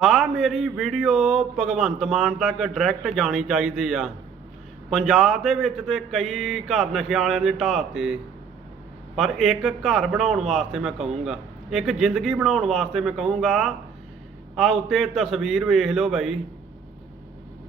ਆ ਮੇਰੀ ਵੀਡੀਓ ਭਗਵੰਤ ਮਾਨ ਤੱਕ ਡਾਇਰੈਕਟ ਜਾਣੀ ਚਾਹੀਦੀ ਆ। ਪੰਜਾਬ ਦੇ ਵਿੱਚ ਤੇ ਕਈ ਘਰ ਨਸ਼ਿਆਂ ਵਾਲਿਆਂ ਦੇ ਢਾਹ ਤੇ। ਪਰ ਇੱਕ ਘਰ ਬਣਾਉਣ ਵਾਸਤੇ ਮੈਂ ਕਹੂੰਗਾ, ਇੱਕ ਜ਼ਿੰਦਗੀ ਬਣਾਉਣ ਵਾਸਤੇ ਮੈਂ ਕਹੂੰਗਾ ਆ ਉੱਤੇ ਤਸਵੀਰ ਵੇਖ ਲਓ ਬਾਈ।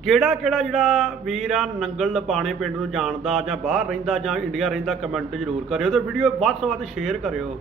ਕਿਹੜਾ ਕਿਹੜਾ ਜਿਹੜਾ ਵੀਰ ਆ ਨੰਗਲ ਲਪਾਣੇ ਪਿੰਡ ਨੂੰ ਜਾਣਦਾ ਜਾਂ ਬਾਹਰ ਰਹਿੰਦਾ ਜਾਂ ਇੰਡੀਆ ਰਹਿੰਦਾ, ਕਮੈਂਟ ਜ਼ਰੂਰ ਕਰਿਓ ਤੇ ਵੀਡੀਓ ਵੱਧ ਤੋਂ ਵੱਧ ਸ਼ੇਅਰ ਕਰਿਓ।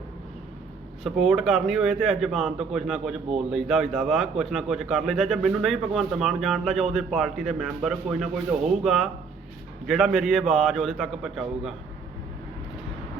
ਸਪੋਰਟ ਕਰਨੀ ਹੋਏ ਤੇ ਇਸ ਜ਼ਬਾਨ ਤੋਂ ਕੁਝ ਨਾ ਕੁਝ ਬੋਲ ਲਈਦਾ ਹੋਈਦਾ ਵਾ ਕੁਝ ਨਾ ਕੁਝ ਕਰ ਲਈਦਾ, ਜੇ ਮੈਨੂੰ ਨਹੀਂ ਭਗਵੰਤ ਮਾਨ ਜਾਣਦਾ, ਜਾਂ ਉਹਦੇ ਪਾਰਟੀ ਦੇ ਮੈਂਬਰ, ਕੋਈ ਨਾ ਕੋਈ ਤਾਂ ਹੋਊਗਾ, ਜਿਹੜਾ ਮੇਰੀ ਇਹ ਆਵਾਜ਼ ਉਹਦੇ ਤੱਕ ਪਹੁੰਚਾਊਗਾ।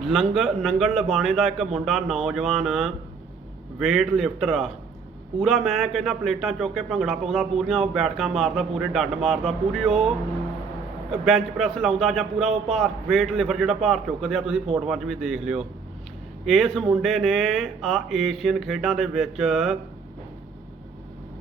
ਲੰਗ ਨੰਗਲ ਲਬਾਣੇ ਦਾ ਇੱਕ ਮੁੰਡਾ ਨੌਜਵਾਨ ਵੇਟ ਲਿਫਟਰ ਆ। ਪੂਰਾ ਮੈਂ ਕਹਿੰਦਾ ਪਲੇਟਾਂ ਚੁੱਕ ਕੇ ਭੰਗੜਾ ਪਾਉਂਦਾ, ਪੂਰੀਆਂ ਉਹ ਬੈਠਕਾਂ ਮਾਰਦਾ, ਪੂਰੇ ਡੰਡ ਮਾਰਦਾ, ਪੂਰੀ ਉਹ ਬੈਂਚ ਪ੍ਰੈਸ ਲਾਉਂਦਾ, ਜਾਂ ਪੂਰਾ ਉਹ ਭਾਰ ਵੇਟ ਲਿਫਟਰ ਜਿਹੜਾ ਭਾਰ ਚੁੱਕਦੇ ਆ, ਤੁਸੀਂ ਫੋਟੋਆਂ 'ਚ ਵੀ ਦੇਖ ਲਿਓ। ਇਸ ਮੁੰਡੇ ਨੇ ਆ ਏਸ਼ੀਅਨ ਖੇਡਾਂ ਦੇ ਵਿੱਚ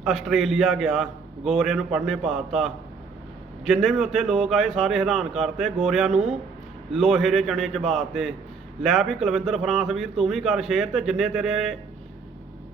ਆਸਟ੍ਰੇਲੀਆ ਗਿਆ, ਗੋਰਿਆਂ ਨੂੰ ਪੜ੍ਹਨੇ ਪਾਤਾ ਜਿੰਨੇ ਵੀ ਉੱਥੇ ਲੋਕ ਆਏ, ਸਾਰੇ ਹੈਰਾਨ ਕਰਤੇ, ਗੋਰਿਆਂ ਨੂੰ ਲੋਹੇ ਦੇ ਚਣੇ ਚਬਾਤੇ ਲੈ ਵੀ ਕੁਲਵਿੰਦਰ, ਫਰਾਂਸ ਵੀਰ, ਤੂੰ ਵੀ ਕਰ ਸ਼ੇਰ ਤੇ ਜਿੰਨੇ ਤੇਰੇ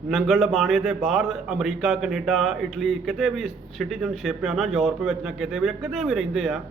ਨੰਗਲ ਲਬਾਣੇ ਦੇ ਬਾਹਰ ਅਮਰੀਕਾ, ਕੈਨੇਡਾ, ਇਟਲੀ, ਕਿਤੇ ਵੀ ਸਿਟੀਜ਼ਨਸ਼ਿਪ ਆ ਨਾ, ਯੂਰਪ ਵਿੱਚ ਨਾ ਕਿਤੇ ਵੀ ਕਿਤੇ ਵੀ ਰਹਿੰਦੇ ਆ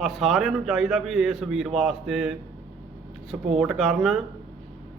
ਆ ਸਾਰਿਆਂ ਨੂੰ ਚਾਹੀਦਾ ਵੀ ਇਸ ਵੀਰ ਵਾਸਤੇ ਸਪੋਰਟ ਕਰਨ।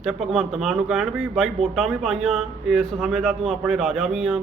ਤੇ ਭਗਵੰਤ ਮਾਨ ਨੂੰ ਕਹਿਣ ਵੀ ਬਾਈ ਵੋਟਾਂ ਵੀ ਪਾਈਆਂ, ਇਸ ਸਮੇਂ ਦਾ ਤੂੰ ਆਪਣੇ ਰਾਜਾ ਵੀ ਆ,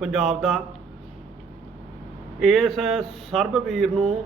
ਪੰਜਾਬ ਦਾ। ਇਸ ਸਰਬਵੀਰ ਨੂੰ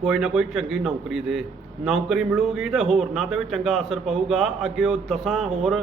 ਕੋਈ ਨਾ ਕੋਈ ਚੰਗੀ ਨੌਕਰੀ ਦੇ। ਨੌਕਰੀ ਮਿਲੂਗੀ ਤੇ ਹੋਰਨਾਂ ਤੇ ਵੀ ਚੰਗਾ ਅਸਰ ਪਊਗਾ। ਅੱਗੇ ਉਹ ਦਸਾਂ ਹੋਰ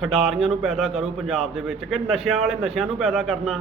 ਖਿਡਾਰੀਆਂ ਨੂੰ ਪੈਦਾ ਕਰੂ ਪੰਜਾਬ ਦੇ ਵਿੱਚ, ਕਿ ਨਸ਼ਿਆਂ ਵਾਲੇ ਨਸ਼ਿਆਂ ਨੂੰ ਪੈਦਾ ਕਰਨਾ।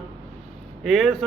ਇਸ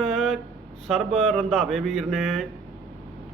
ਸਰਬ ਰੰਧਾਵੇ ਵੀਰ ਨੇ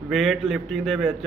weight lifting ਦੇ ਵਿੱਚ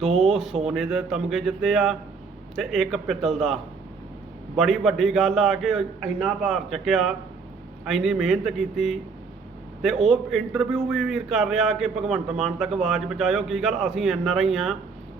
ਦੋ ਸੋਨੇ ਦੇ ਤਮਗੇ ਜਿੱਤੇ ਆ। ਤੇ ਇੱਕ ਪਿੱਤਲ ਦਾ। ਬੜੀ ਵੱਡੀ ਗੱਲ ਆ ਕਿ ਇੰਨਾ ਭਾਰ ਚੱਕਿਆ, ਇੰਨੀ ਮਿਹਨਤ ਕੀਤੀ ਤੇ ਉਹ ਇੰਟਰਵਿਊ ਵੀ ਵੀਰ ਕਰ ਰਿਹਾ ਕਿ ਭਗਵੰਤ ਮਾਨ ਤੱਕ ਆਵਾਜ਼ ਪਹੁੰਚਾਇਓ। ਕੀ ਗੱਲ? ਅਸੀਂ ਐਨ ਆਰ ਆਈ ਆ।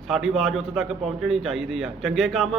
ਸਾਡੀ ਆਵਾਜ਼ ਉੱਥੇ ਤੱਕ ਪਹੁੰਚਣੀ ਚਾਹੀਦੀ ਆ। ਚੰਗੇ ਕੰਮ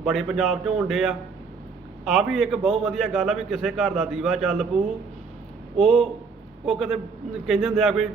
ਬੜੇ ਪੰਜਾਬ 'ਚ ਹੋਣਦੇ ਆ। ਆ ਵੀ ਇੱਕ ਬਹੁਤ ਵਧੀਆ ਗੱਲ ਆ ਵੀ ਕਿਸੇ ਘਰ ਦਾ ਦੀਵਾ ਚੱਲ ਪੂ ਉਹ ਉਹ ਕਦੇ ਕਹਿੰਦੇ ਹੁੰਦੇ ਆ ਵੀ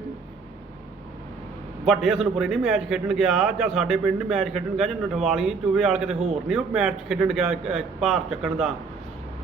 ਵੱਡੇ ਹਸਨਪੁਰੇ ਨਹੀਂ ਮੈਚ ਖੇਡਣ ਗਿਆ, ਜਾਂ ਸਾਡੇ ਪਿੰਡ ਨਹੀਂ ਮੈਚ ਖੇਡਣ ਗਿਆ, ਜਾਂ ਨਠਵਾਲੀ ਚੂਵੇ ਵਾਲ ਕਿਤੇ ਹੋਰ ਨਹੀਂ ਉਹ ਮੈਚ ਖੇਡਣ ਗਿਆ ਭਾਰ ਚੱਕਣ ਦਾ।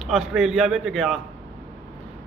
ਆਸਟ੍ਰੇਲੀਆ ਵਿੱਚ ਗਿਆ।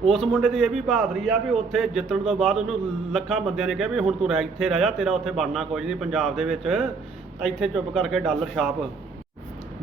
ਉਸ ਮੁੰਡੇ ਦੀ ਇਹ ਵੀ ਬਹਾਦਰੀ ਆ ਵੀ ਉੱਥੇ ਜਿੱਤਣ ਤੋਂ ਬਾਅਦ ਉਹਨੂੰ ਲੱਖਾਂ ਬੰਦਿਆਂ ਨੇ ਕਿਹਾ ਵੀ ਹੁਣ ਤੂੰ ਰਹਿ, ਇੱਥੇ ਰਹਿ ਜਾ, ਤੇਰਾ ਉੱਥੇ ਬਣਨਾ ਕੁਝ ਨਹੀਂ ਪੰਜਾਬ ਦੇ ਵਿੱਚ। ਇੱਥੇ ਚੁੱਪ ਕਰਕੇ ਡਾਲਰ ਛਾਪ।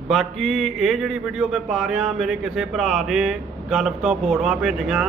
ਬਾਕੀ ਇਹ ਜਿਹੜੀ ਵੀਡੀਓ ਮੈਂ ਪਾ ਰਿਹਾ, ਮੇਰੇ ਕਿਸੇ ਭਰਾ ਨੇ ਗਲਫ ਤੋਂ ਫੋਟੋਆਂ ਭੇਜੀਆਂ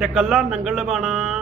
ਤੇ ਕੱਲਾ ਨੰਗਲ ਲਵਾਣਾ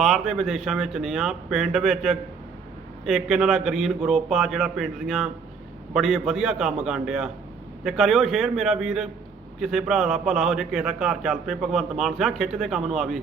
ਬਾਹਰ ਦੇ ਵਿਦੇਸ਼ਾਂ ਵਿੱਚ ਨਹੀਂ ਆ, ਪਿੰਡ ਵਿੱਚ ਇੱਕ ਇਹਨਾਂ ਦਾ ਗ੍ਰੀਨ ਗਰੁੱਪ ਆ ਜਿਹੜਾ ਪਿੰਡ ਦੀਆਂ ਬੜੀ ਵਧੀਆ ਕੰਮ ਕਾਂਡਿਆ ਤੇ ਕਰਿਓ ਸ਼ੇਅਰ ਮੇਰਾ ਵੀਰ, ਕਿਸੇ ਭਰਾ ਦਾ ਭਲਾ ਹੋ ਜੇ, ਕਿਸੇ ਦਾ ਘਰ ਚੱਲ ਪਏ, ਭਗਵੰਤ ਮਾਨ ਸਿਆ ਖਿੱਚ ਦੇ ਕੰਮ ਨੂੰ ਆਵੀ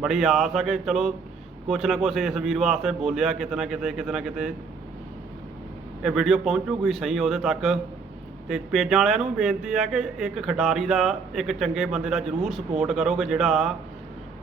ਬੜੀ ਆਸ ਆ ਕਿ ਚਲੋ ਕੁਛ ਨਾ ਕੁਛ ਇਸ ਵੀਰ ਵਾਸਤੇ ਬੋਲਿਆ, ਕਿਤੇ ਨਾ ਕਿਤੇ ਕਿਤੇ ਨਾ ਕਿਤੇ ਇਹ ਵੀਡੀਓ ਪਹੁੰਚੂਗੀ ਸਹੀ ਉਹਦੇ ਤੱਕ। ਤੇ ਪੇਜਾਂ ਵਾਲਿਆਂ ਨੂੰ ਵੀ ਬੇਨਤੀ ਆ ਕਿ ਇੱਕ ਖਿਡਾਰੀ ਦਾ, ਇੱਕ ਚੰਗੇ ਬੰਦੇ ਦਾ ਜਰੂਰ ਸਪੋਰਟ ਕਰੋਗੇ ਜਿਹੜਾ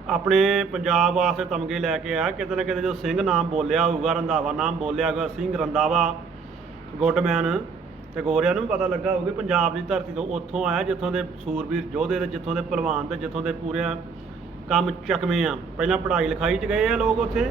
ਆਪਣੇ ਪੰਜਾਬ ਵਾਸਤੇ ਤਮਗੇ ਲੈ ਕੇ ਆ ਕਿਤੇ ਨਾ ਕਿਤੇ ਜੋ ਸਿੰਘ ਨਾਮ ਬੋਲਿਆ ਹੋਊਗਾ, ਰੰਧਾਵਾ ਨਾਮ ਬੋਲਿਆ ਹੋਊਗਾ, ਸਿੰਘ ਰੰਧਾਵਾ, ਗੁੱਡਮੈਨ ਤੇ ਗੋਰਿਆਂ ਨੂੰ ਵੀ ਪਤਾ ਲੱਗਾ ਹੋਊਗਾ ਪੰਜਾਬ ਦੀ ਧਰਤੀ ਤੋਂ ਉੱਥੋਂ ਆਇਆ, ਜਿੱਥੋਂ ਦੇ ਸੂਰਬੀਰ ਯੋਧੇ ਤੇ ਜਿੱਥੋਂ ਦੇ ਪਹਿਲਵਾਨ ਤੇ ਜਿੱਥੋਂ ਦੇ ਪੂਰੇ ਕੰਮ ਚੱਕਵੇਂ ਆ। ਪਹਿਲਾਂ ਪੜ੍ਹਾਈ ਲਿਖਾਈ 'ਚ ਗਏ ਆ ਲੋਕ ਉੱਥੇ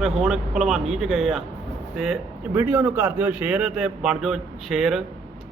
ਤੇ ਹੁਣ ਭਲਵਾਨੀ 'ਚ ਗਏ ਆ। ਤੇ ਵੀਡੀਓ ਨੂੰ ਕਰ ਦਿਓ ਸ਼ੇਅਰ ਤੇ ਬਣ ਜਾਓ ਸ਼ੇਅਰ।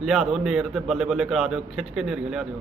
ਲਿਆ ਦਿਓ ਨੇਰ ਤੇ ਬੱਲੇ ਬੱਲੇ ਕਰਾ ਦਿਓ, ਖਿੱਚ ਕੇ ਨੇਰੀਆਂ ਲਿਆ ਦਿਓ।